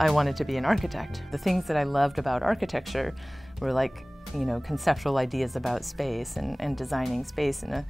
I wanted to be an architect. The things that I loved about architecture were like, you know, conceptual ideas about space and, and designing space in a,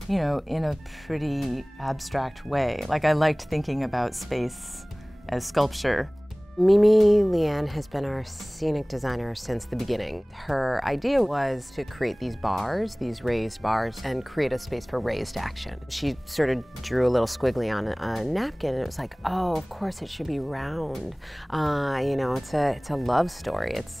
you know, in a pretty abstract way. Like I liked thinking about space as sculpture. Mimi Lien has been our scenic designer since the beginning. Her idea was to create these bars, these raised bars, and create a space for raised action. She sort of drew a little squiggly on a, napkin and it was like, oh, of course it should be round. Uh, you know, it's a, it's a love story, it's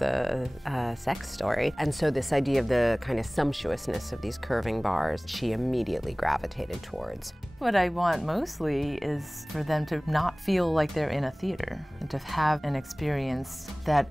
a, a sex story. And so this idea of the kind of sumptuousness of these curving bars, she immediately gravitated towards. What I want mostly is for them to not feel like they're in a theater and to have an experience that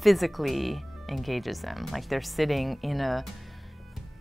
physically engages them, like they're sitting in a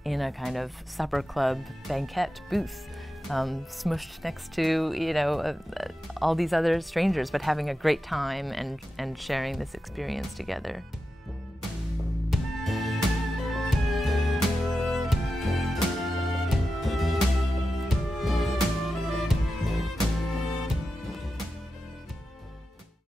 in a kind of supper club banquet booth, um, smushed next to you know uh, uh, all these other strangers, but having a great time and and sharing this experience together.